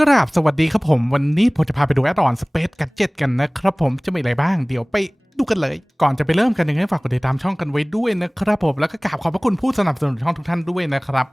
กราบสวัสดีครับผม วันนี้ผมจะพาไปดูแอดออนสเปซกันเจ็ดกันนะครับผมจะมีอะไรบ้างเดี๋ยวไปดูกันเลย ก่อนจะไปเริ่มกันยังไงฝากกดติดตามช่องกันไว้ด้วยนะครับผมแล้วก็กราบขอบพระคุณผู้สนับสนุนช่องทุกท่านด้วยนะครับ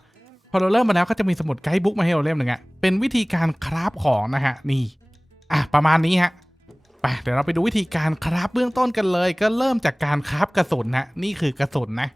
พอเราเริ่มมาแล้วก็จะมีสมุดไกด์บุ๊กมาให้เราเล่มหนึ่งอะเป็นวิธีการคราฟของนะฮะนี่อะประมาณนี้ฮะไปเดี๋ยวเราไปดูวิธีการคราฟเบื้องต้นกันเลย ก็เริ่มจากการคราฟกระสุนนะนี่คือกระสุนนะ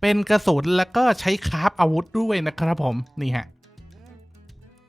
เป็นกระสุนแล้วก็ใช้คราฟอาวุธด้วยนะครับผมนี่ฮะ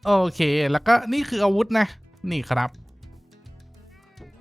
โอเค แล้วก็นี่คืออาวุธนะ นี่ครับ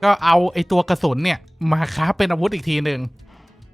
ก็เอาไอตัวกระสุนเนี่ย มาคราฟเป็นอาวุธอีกทีหนึ่ง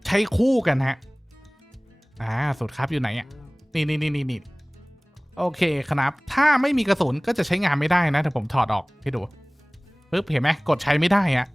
ใช้คู่กันฮะ อ่าสุดครับอยู่ไหนอะ นี่นี่นี่นี่นี่โอเคครับ ถ้าไม่มีกระสุนก็จะใช้งานไม่ได้นะแต่ผมถอดออกให้ดูปึ๊บเห็นไหมกดใช้ไม่ได้อะ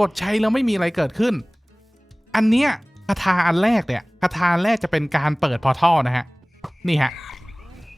กดใช้แล้วไม่มีอะไรเกิดขึ้น อันเนี้ยคาถาอันแรกเนี่ยคาถาแรกจะเป็นการเปิดพอร์ทัลนะฮะ นี่ฮะ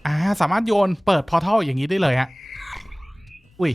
อ่าสามารถโยนเปิดพอร์ทัลอย่างนี้ได้เลยฮะ อุ้ย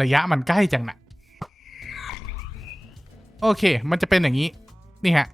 ระยะมันใกล้จังนะโอเค มันจะเป็นอย่างนี้ นี่ฮะ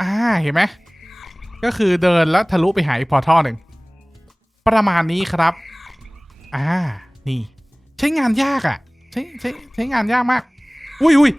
อ่า เห็นไหม ก็คือเดินแล้วทะลุไปหาอีกพอร์ทัลหนึ่ง ประมาณนี้ครับ อ่า นี่ ใช้งานยากอะ่ะ ใช้ใช้ใช้งานยากมาก อุ้ยอุ้ย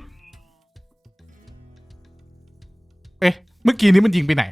เอ๊ะ เมื่อกี้นี้มันยิงไปไหน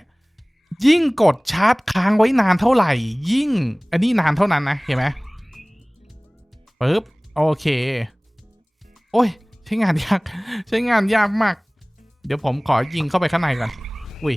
ยิ่งกดชาร์จค้างไว้นานเท่าไหร่ ยิ่ง อันนี้นานเท่านั้นนะ เห็นไหมปึ๊บ โอเค โอ้ย ใช้งานยาก ใช้งานยากมาก เดี๋ยวผมขอยิงเข้าไปข้างในก่อน อุ้ย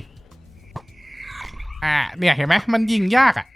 อ่า เนี่ยเห็นไหมมันยิงยากอะ่ะ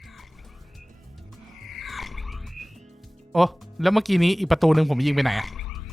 โอ้ แล้วเมื่อกี้นี้อีกประตูหนึ่งผมยิงไปไหนอะ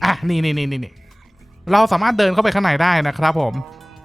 อะ นี่นี่นี่นี่ เราสามารถเดินเข้าไปข้างในได้นะครับผม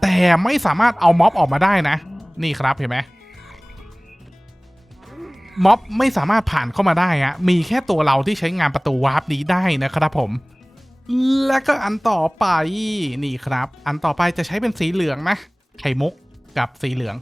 แต่ไม่สามารถเอาม็อบออกมาได้นะ นี่ครับเห็นไหมม็อบไม่สามารถผ่านเข้ามาได้ฮะมีแค่ตัวเราที่ใช้งานประตูวาร์ปนี้ได้นะครับผม และก็อันต่อไปนี่ครับ อันต่อไปจะใช้เป็นสีเหลืองนะไข่มุกกับสีเหลือง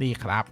นี่ครับ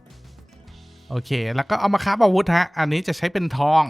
โอเค แล้วก็เอามาคราบอาวุธฮะ อันนี้จะใช้เป็นทอง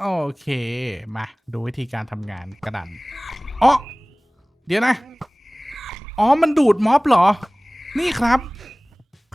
โอเค มาดูวิธีการทำงานกระดันอ๋อเดี๋ยวนะ อ๋อ มันดูดม็อบเหรอ นี่ครับ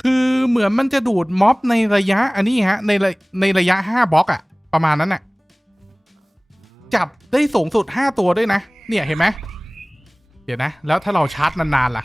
คือเหมือนมันจะดูดม็อบในระยะ อันนี้ฮะ ในระในระยะห้าบล็อกอะประมาณนั้นน่ะจับได้สูงสุดห้าตัวด้วยนะ เนี่ยเห็นไหมเดี๋ยวนะ แล้วถ้าเราชาร์จนานๆล่ะ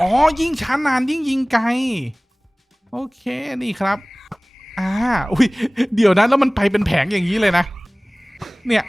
อ๋อ ยิ่งชาร์จนานยิ่งยิงไกล โอเค นี่ครับ อ่า อุ้ย เดี๋ยวนะแล้วมันไปเป็นแผงอย่างนี้เลยนะ เนี่ย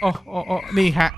โอ้โอ้โอ้นี่ฮะ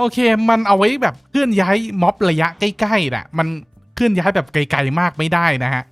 โอเค มันเอาไว้แบบเคลื่อนย้ายม็อบระยะใกล้ๆนะมันเคลื่อนย้ายแบบไกลๆมากไม่ได้นะฮะ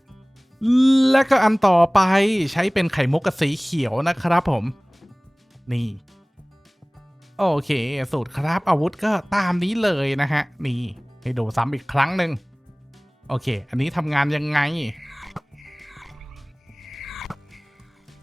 และก็อันต่อไปใช้เป็นไข่มุกกับสีเขียวนะครับผม นี่ โอเค สูตรครับอาวุธก็ตามนี้เลยนะฮะ นี่ ให้ดูซ้ำอีกครั้งหนึ่งโอเค อันนี้ทำงานยังไง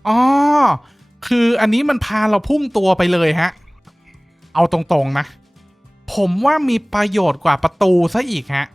อ๋อ คืออันนี้มันพาเราพุ่งตัวไปเลยฮะ เอาตรงๆนะ ผมว่ามีประโยชน์กว่าประตูซะอีกฮะ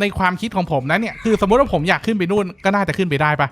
ในความคิดของผมนะเนี่ยคือสมมติว่าผมอยากขึ้นไปนู่นก็น่าจะขึ้นไปได้ปะ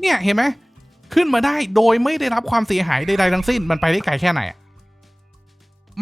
เนี่ยเห็นไหมขึ้นมาได้โดยไม่ได้รับความเสียหายใดๆทั้งสิ้นมันไปได้ไกลแค่ไหน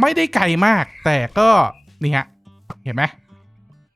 ไม่ได้ไกลมาก แต่ก็นี่ฮะเห็นไหม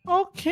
โอเค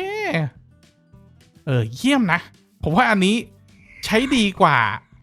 เออเยี่ยมนะ ผมว่าอันนี้ใช้ดีกว่า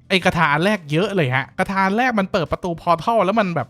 ไอกระทาแรกเยอะเลยฮะ กระทาแรกมันเปิดประตูพอร์ทัลแล้วมันแบบ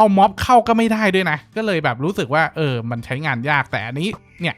เอาม็อบเข้าก็ไม่ได้ด้วยนะ ก็เลยแบบรู้สึกว่าเออ มันใช้งานยากแต่อันนี้เนี่ย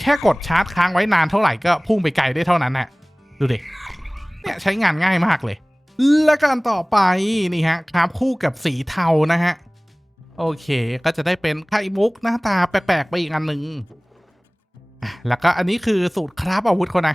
แค่กดชาร์จค้างไว้นานเท่าไหร่ก็พุ่งไปไกลได้เท่านั้นนะดูดิเนี่ยใช้งานง่ายมากเลย แล้วกันต่อไปนี่ฮะครับคู่กับสีเทานะฮะโอเค ก็จะได้เป็นไข่มุกหน้าตาแปลกๆไปอีกอันหนึ่งแล้วก็อันนี้คือสูตรคราฟอาวุธเขานะ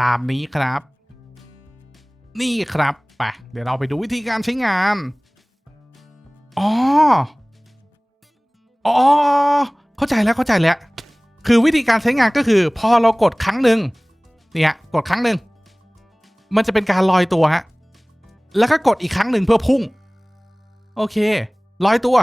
ตามนี้ครับ นี่ครับไปเดี๋ยวเราไปดูวิธีการใช้งาน อ๋อ อ๋อ เข้าใจแล้วเข้าใจแล้ว คือวิธีการใช้งานก็คือ พอเรากดครั้งหนึ่งเนี่ยกดครั้งหนึ่งมันจะเป็นการลอยตัวฮะ แล้วก็กดอีกครั้งหนึ่งเพื่อพุ่ง โอเคลอยตัว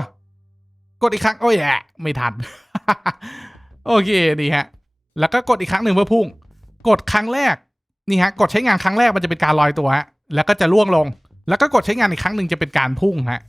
กดอีกครั้งโอ้ยแอะไม่ทัน โอเคนี่ฮะ แล้วก็กดอีกครั้งหนึ่งเพื่อพุ่ง กดครั้งแรกนี่ฮะ กดใช้งานครั้งแรกมันจะเป็นการลอยตัวฮะ แล้วก็จะล่วงลง แล้วก็กดใช้งานอีกครั้งหนึ่งจะเป็นการพุ่งฮะ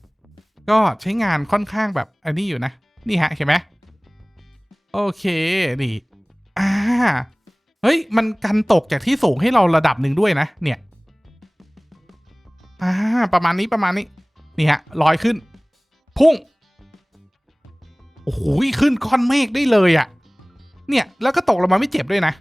ก็ใช้งานค่อนข้างแบบอันนี้อยู่นะ นี่ฮะเห็นไหมโอเค นี่ อ่า เฮ้ย มันกันตกจากที่สูงให้เราระดับหนึ่งด้วยนะ เนี่ย อ่า ประมาณนี้ประมาณนี้ นี่ฮะลอยขึ้น พุ่ง โอ้โห ขึ้นก้อนเมฆได้เลยอะ่ะ เนี่ย แล้วก็ตกลงมาไม่เจ็บด้วยนะ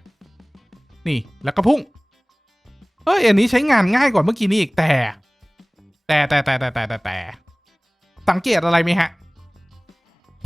นี่ แล้วก็พุ่ง เฮ้ย อันนี้ใช้งานง่ายกว่าเมื่อกี้นี้อีกแต่ แต่แต่แต่แต่แต่แต่แต่ สังเกตอะไรไหมฮะ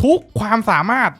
ทุกความสามารถ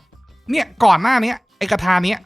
เนี่ยก่อนหน้าเนี้ยไอกระทาเนี้ย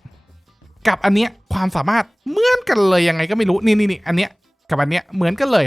กับอันเนี้ยความสามารถเหมือนกันเลยยังไงก็ไม่รู้นี่นี่นี่อันเนี้ยกับอันเนี้ยเหมือนกันเลย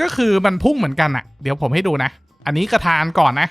ก็คือมันพุ่งเหมือนกันอะเดี๋ยวผมให้ดูนะ อันนี้กระทานก่อนนะ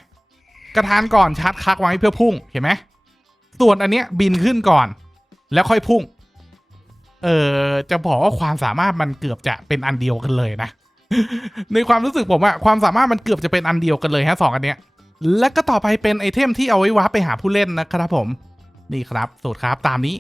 กระทานก่อนชาร์จคักไว้เพื่อพุ่งเห็นไหมส่วนอันเนี้ยบินขึ้นก่อน แล้วค่อยพุ่ง เออจะบอกว่าความสามารถมันเกือบจะเป็นอันเดียวกันเลยนะ ในความรู้สึกผมอะความสามารถมันเกือบจะเป็นอันเดียวกันเลยฮะสองอันเนี้ย และก็ต่อไปเป็นไอเทมที่เอาไว้วาร์ปไปหาผู้เล่นนะครับผม นี่ครับสูตรครับตามนี้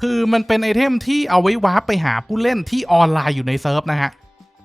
คือมันเป็นไอเทมที่เอาไว้วาร์ปไปหาผู้เล่นที่ออนไลน์อยู่ในเซิร์ฟนะฮะ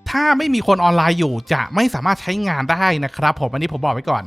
ถ้าไม่มีคนออนไลน์อยู่จะไม่สามารถใช้งานได้นะครับผมอันนี้ผมบอกไว้ก่อน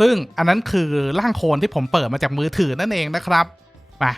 ซึ่งอันนั้นคือร่างโคลนที่ผมเปิดมาจากมือถือนั่นเองนะครับมา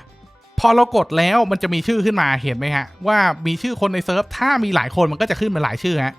พอเรากดแล้วมันจะมีชื่อขึ้นมาเห็นไหมฮะ ว่ามีชื่อคนในเซิร์ฟถ้ามีหลายคนมันก็จะขึ้นมาหลายชื่อฮะ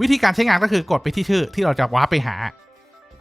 วิธีการใช้งานก็คือกดไปที่ชื่อที่เราจะว้าไปหา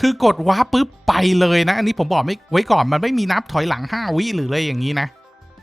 คือกดว้าปุ๊บไปเลยนะ อันนี้ผมบอกไม่ไว้ก่อนมันไม่มีนับถอยหลัง 5 วิหรืออะไรอย่างนี้นะ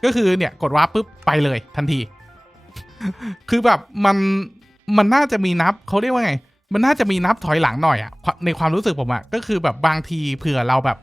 ก็คือเนี่ยกดว้าปปุ๊บไปเลยทันที คือแบบมันมันน่าจะมีนับเขาเรียกว่าไง มันน่าจะมีนับถอยหลังหน่อยอะในความรู้สึกผมอะก็คือแบบบางทีเผื่อเราแบบ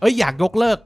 เอ้ยอยากยกเลิก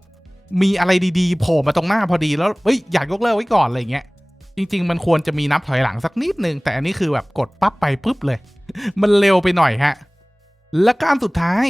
มีอะไรดีๆโผล่มาตรงหน้าพอดีแล้วเอ้ยอยากยกเลิกไว้ก่อนอะไรเงี้ยจริง ๆ มันควรจะมีนับถอยหลังสักนิดนึง แต่อันนี้คือแบบกดปั๊บไปปุ๊บเลย มันเร็วไปหน่อยฮะ แล้วก็อันสุดท้าย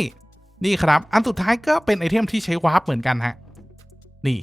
นี่ครับ อันสุดท้ายก็เป็นไอเทมที่ใช้วาร์ปเหมือนกันฮะ นี่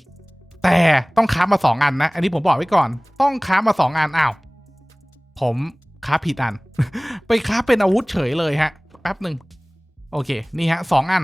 แต่ต้องค้ามาสองอันนะ อันนี้ผมบอกไว้ก่อน ต้องค้ามาสองอันอ้าว ผมค้าผิดอัน ไปค้าเป็นอาวุธเฉยเลยฮะ แป๊บหนึ่งโอเค นี่ฮะสองอัน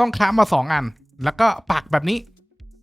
ต้องค้ามาสองอัน แล้วก็ปักแบบนี้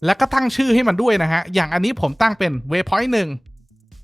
แล้วก็ตั้งชื่อให้มันด้วยนะฮะ อย่างอันนี้ผมตั้งเป็นเวพอยต์หนึ่ง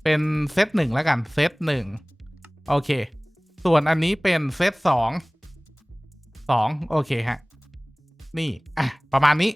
เป็นเซตหนึ่งแล้วกันเซตหนึ่งโอเค ส่วนอันนี้เป็นเซตสองสองโอเคฮะ นี่อะประมาณนี้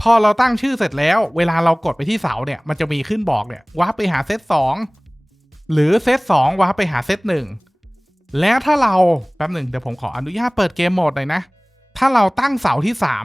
พอเราตั้งชื่อเสร็จแล้ว เวลาเรากดไปที่เสาเนี่ย มันจะมีขึ้นบอกเนี่ยว่าไปหาเซตสองหรือเซตสองว่าไปหาเซตหนึ่งแล้วถ้าเราแป๊บหนึ่งเดี๋ยวผมขออนุญาตเปิดเกมโหมดหน่อยนะ ถ้าเราตั้งเสาที่สาม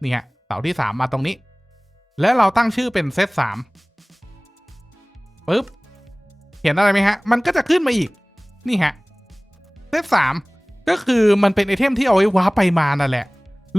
เนี่ย เสาที่สามมาตรงนี้ และเราตั้งชื่อเป็นเซตสามปึ๊บ เห็นอะไรไหมฮะ มันก็จะขึ้นมาอีก นี่ฮะ เซตสามก็คือมันเป็นไอเทมที่เอาไว้วาร์ปไปมานั่นแหละ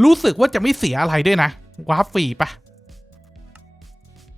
รู้สึกว่าจะไม่เสียอะไรด้วยนะวาร์ปฟรีปะ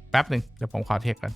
แป๊บหนึ่งเดี๋ยวผมขอเทคกัน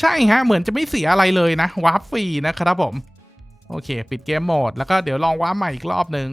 ใช่ฮะ เหมือนจะไม่เสียอะไรเลยนะวาร์ปฟรีนะครับผม โอเค ปิดเกมโหมด แล้วก็เดี๋ยวลองวาร์ปใหม่อีกรอบหนึ่ง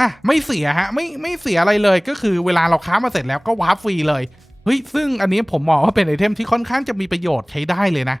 อะไม่เสียฮะไม่ไม่เสียอะไรเลยก็คือเวลาเราค้ามาเสร็จแล้วก็วาร์ปฟรีเลยเฮ้ยซึ่งอันนี้ผมมองว่าเป็นไอเทมที่ค่อนข้างจะมีประโยชน์ใช้ได้เลยนะ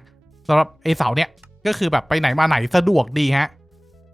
สำหรับไอเสาเนี่ยก็คือแบบไปไหนมาไหนสะดวกดีฮะ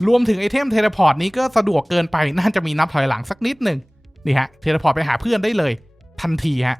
รวมถึงไอเทมเทเลพอร์ตนี้ก็สะดวกเกินไปน่าจะมีนับถอยหลังสักนิดหนึ่งนี่ฮะเทเลพอร์ตไปหาเพื่อนได้เลยทันทีฮะ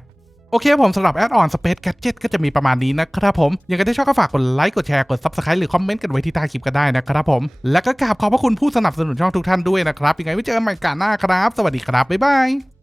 โอเคผมสำหรับแอดออน Space Gadget ก็จะมีประมาณนี้นะครับผมยังไงถ้าชอบก็ฝากกดไลค์กดแชร์กด Subscribe หรือคอมเมนต์กันไว้ที่ใต้คลิปก็ได้นะครับผม แล้วก็กราบขอบพระคุณผู้สนับสนุนช่องทุกท่านด้วยนะครับยังไงไว้เจอกันใหม่กันหน้าครับ สวัสดีครับบ๊ายบาย